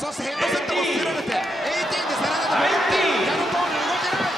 そしてヘッドセットも捨てられて18でサラダでヤノポール動けない。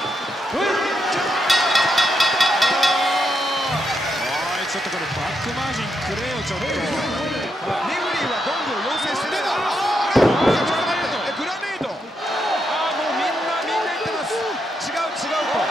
ちょっとこれバックマージンくれよちょっとレフリーはゴングを要請してるあれちょっと待ってえグラネードあーもうみんなみんな言ってます違う違うとあ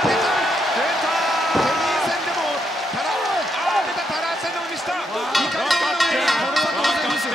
ー出た出たケニー戦でもタラあー出たタラー戦でも見せた2回目の上にこれは当然ですよ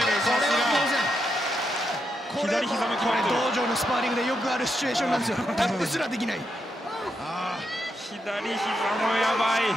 左膝も決まれてる道場のスパーリングでよくあるシチュエーションなんですよ。タップすらできない。左膝もやばい。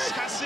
しかし。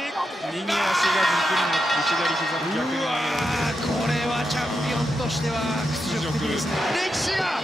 右足が軸になって左膝も逆に曲げこれはチャンピオンとしては屈辱的ですね。歴史が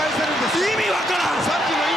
返せるんです意味わからん。